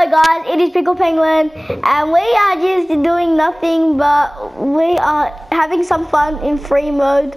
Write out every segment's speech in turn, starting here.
Guys, it is Pickle Penguin and we are just doing nothing but we are having some fun in free mode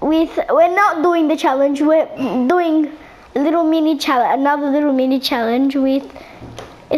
with we're not doing the challenge, we're doing a little mini challenge another little mini challenge with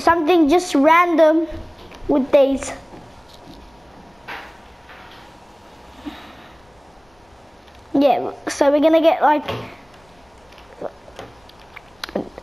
something just random with these. Yeah, so we're gonna get like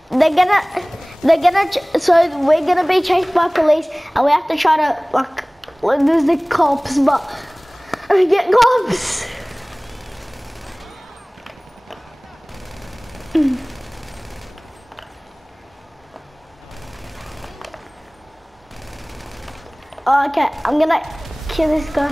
they're gonna they're gonna so we're gonna be chased by police and we have to try to like there's the cops but get cops. Oh, okay i'm gonna kill this guy.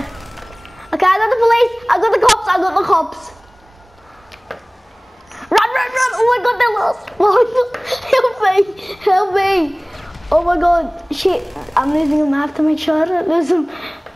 Okay i got the police i got the cops i got the cops Run, run, run! Oh my god, they lost! Help me! Help me! Oh my god, shit! I'm losing them. I have to make sure I don't lose them.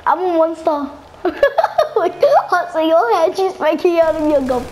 I'm on one star. I see your head. She's making out of your gum.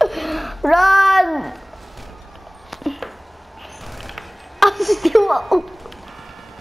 Run! I'm still up.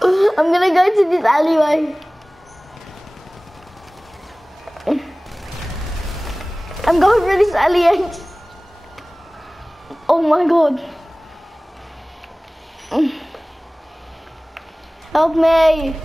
I'm gonna go to this alleyway. I'm going for this alleyway. Oh my god. Help me.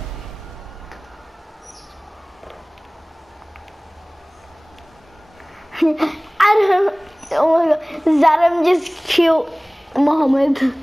Don't Oh my god. Zadam just killed Mohammed.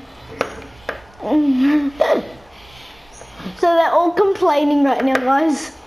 so they're all complaining right now, guys.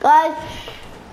Guys,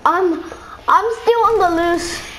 I'm I'm still on the loose.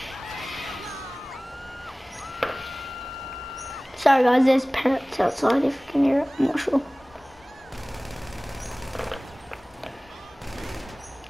Sorry guys, there's parrots outside if you can hear it, I'm not sure.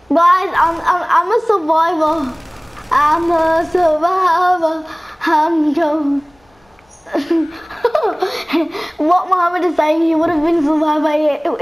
Guys, I'm, I'm, I'm a survivor. I'm a survivor. I'm Joe. what Muhammad is saying, he would have been survivor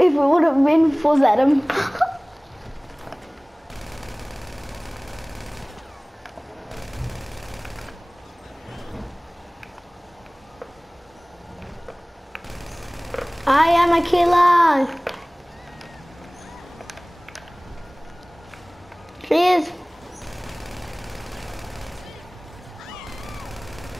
if it would have been for Zadam. I am a killer. She is.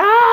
Ah!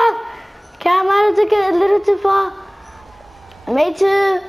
Have took it a little too far. Me too.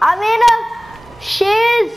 I'm in a shiz.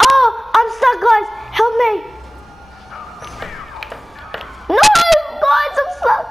Oh, I'm stuck, guys. Help me. No, guys, I'm stuck.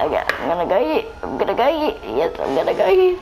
Okay, I'm gonna go here. I'm gonna go here. Yes, I'm gonna go here.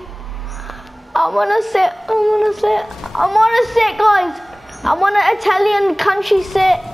I'm on a set. I'm on a set. I'm on a set, guys. I'm on an Italian country set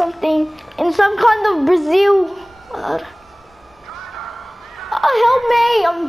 something in some kind of Brazil. Oh, help me! I'm.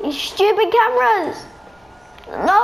you stupid cameras! No!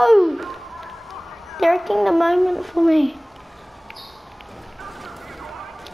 They're the moment for me.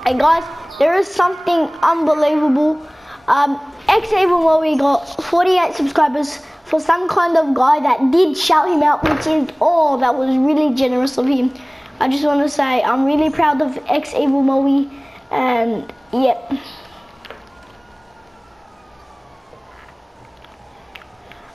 Hey guys, there is something unbelievable. Um, X Evil Moe got 48 subscribers for some kind of guy that did shout him out, which is, oh, that was really generous of him. I just want to say I'm really proud of X Evil Moe and yep.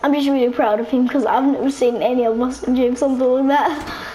I'm just really proud of him because I've never seen any of us do something like that.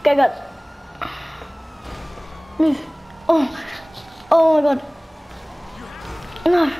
Okay, God. Move. Oh, oh my God. No.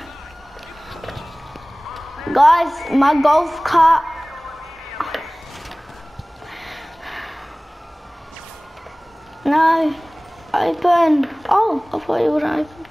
Guys, my golf cart. No, open. Oh, I thought it wouldn't open.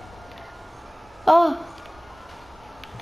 Oh,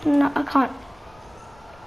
no, I can't.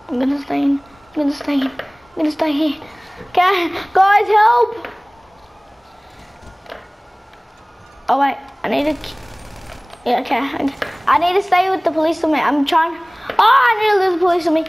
I'm gonna stay in. I'm gonna stay in. I'm gonna stay here. Okay, guys, help! Oh wait, I need to. Yeah, okay. I- need to stay with the police with me. I'm trying. Oh, I need to lose the police with me.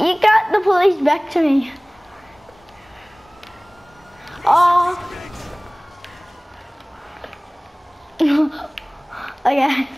You got the police back to me. Oh. okay.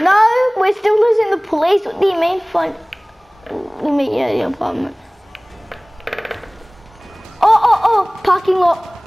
No, we're still losing the police. What do you mean fun? Let me yeah, your apartment. Oh, oh, oh, parking lot.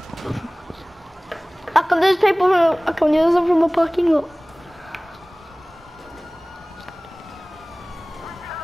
I can lose people from, I can lose them from a parking lot.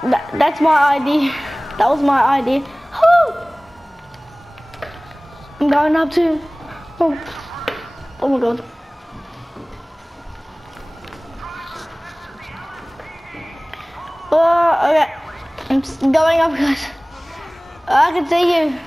That, that's my ID. That was my ID. I'm going up to. Oh, oh my god. I'm going up, guys. I can see you.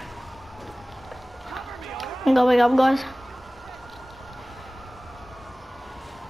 I'm going up, guys.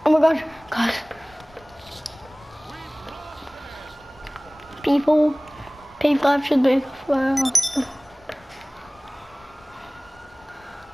Oh my god, guys. People, P5 should be well.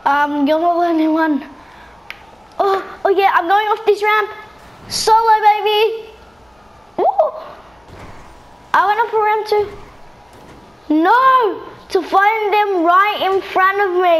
Um, you're not the only one. Oh, oh yeah, I'm going off this ramp. Solo, baby. Woo. I went up a ramp too. No, to find them right in front of me.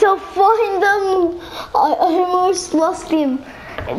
To find them, I almost lost him.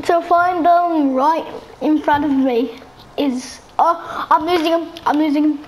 To find them right in front of me is. Oh, I'm losing him. I'm losing him.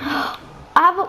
I have a.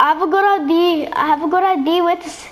I have a good idea. I have a good idea with. this.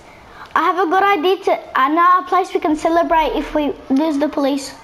I have a good idea to. I know a place we can celebrate if we lose the police.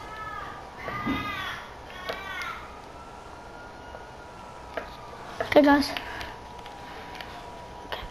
Okay, guys.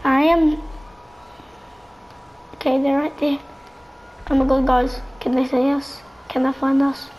I am. Okay, they're right there. Oh my god, guys. Can they see us? Can they find us?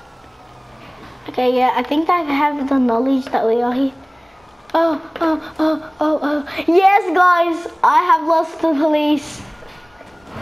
Okay, yeah, I think I have the knowledge that we are here. Oh, oh, oh, oh, oh. Yes, guys, I have lost the police.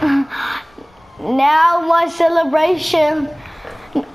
now my celebration.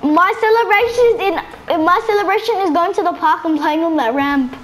My celebration is in. My celebration is going to the park and playing on that ramp.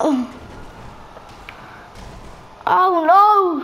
Oh. Oh no!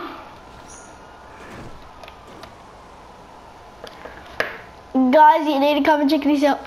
Guys, you need to come and check this out.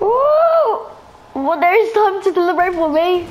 Woo! Well, there is time to celebrate for me.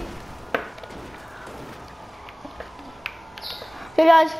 Okay, guys.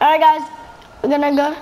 Alright, guys. We're gonna go.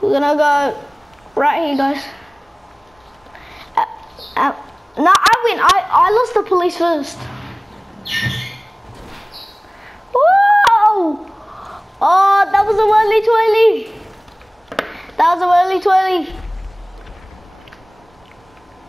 We're gonna go right here, guys. Uh, uh, no, I win. I, I lost the police first. Whoa! Oh, that was a whirly twirly. That was a whirly twirly.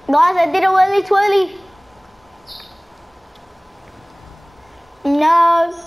Guys, I did a whirly twirly. No.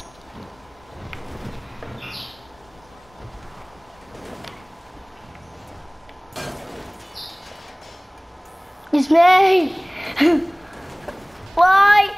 It's me. Why?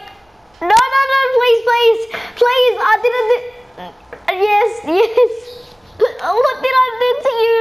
No, no, no, please, please, please. I didn't. Yes, yes. What did I do to you?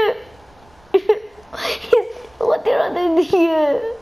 what did I do to you?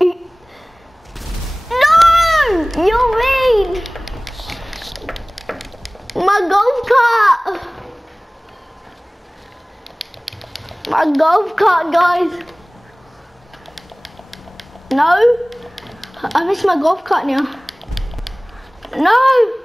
No! You're mean! My golf cart! My golf cart, guys! No! I missed my golf cart now. No!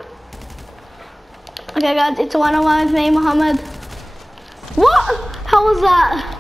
Okay, guys, it's a one on one with me, Mohammed. What? How was that?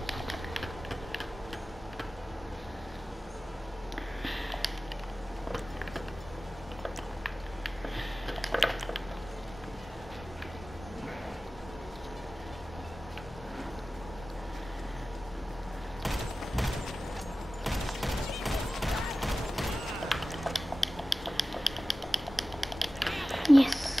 Yes.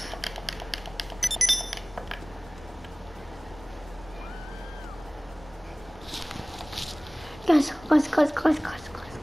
Guys, guys, guys, guys, guys.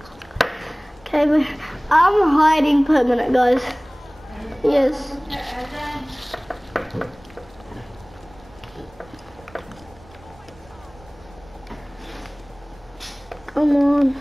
Okay, I'm hiding per minute, guys. Yes. Come on.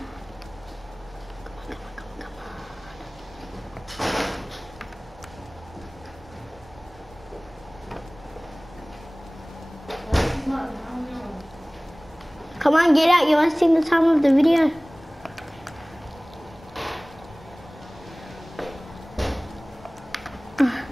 Come on, get out. You want to see the time of the video?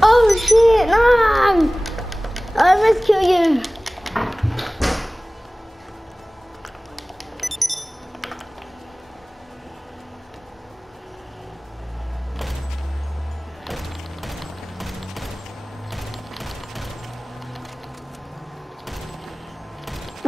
Oh shit, no! I almost kill you.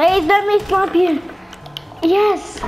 Please let me slap you. Yes.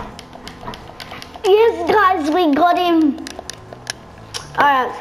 Yes, guys, we got him. Alright.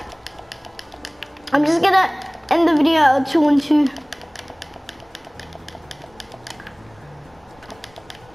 I'm just gonna end the video at two and two.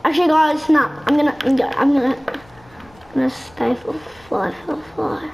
Actually, guys, snap. I'm gonna, I'm gonna, I'm gonna, stay for five for five.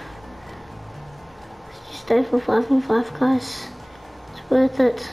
Just stay for five and five, guys. It's worth it.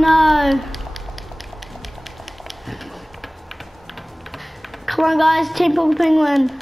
No. Come on, guys. Team Purple Penguin.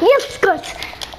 Yes, guys.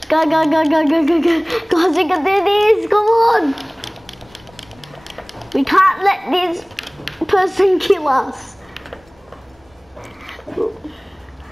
Go, go, go, go, go, go, go. Guys, we can do this. Come on. We can't let this person kill us.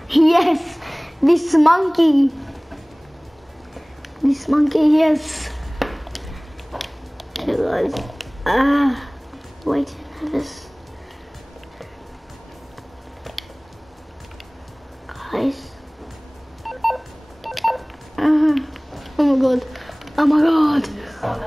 Yes, this monkey. This monkey, yes. Okay, guys. Ah, wait, this. Guys. Uh -huh. oh my god. Oh my god.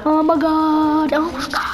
Oh my god. Oh my god.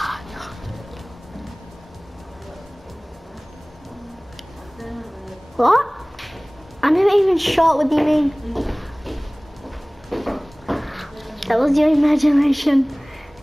What? I never even shot. What you mean? That was your imagination.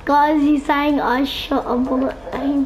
Guys, he's saying I shot a bullet at him.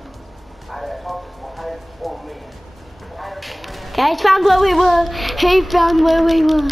Okay, he found where we were. He found where we were.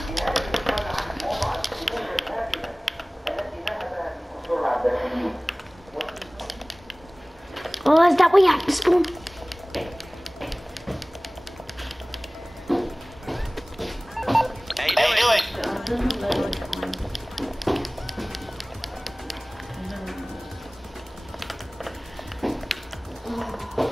Oh, is that where you have to spawn?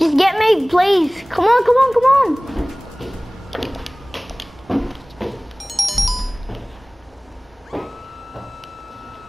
Just get me, please. Come on, come on, come on.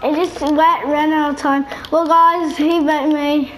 It just wet, ran out of time. Well, guys, he bet me.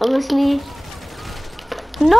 Obviously. No!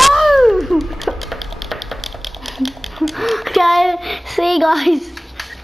okay, see you guys.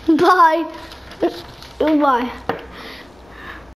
Bye. Goodbye.